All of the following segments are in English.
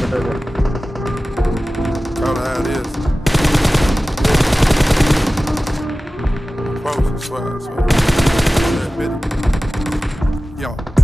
down the river. Probably how it is. Promise, swear, swear. That bitch. Yo.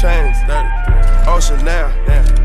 chains. Ocean now,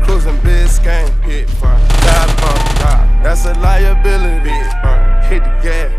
cruising Biscayne. Hit fire, dive bump. That's a liability. Uh, hit the gas,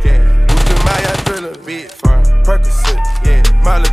Gucci Maya thriller. Percocet, yeah, Molly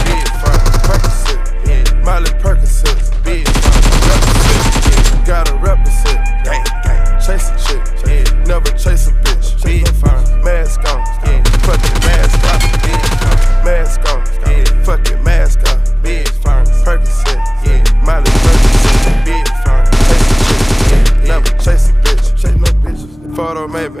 photo, maybe.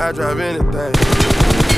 I drive anything.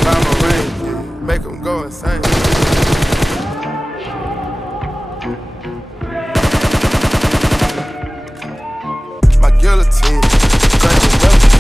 Buy my range, make them go insane. My guillotine, weapon,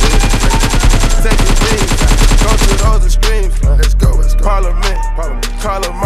take the things, go through those extremes. Let's go, let's go. Parliament, parliament, parliament.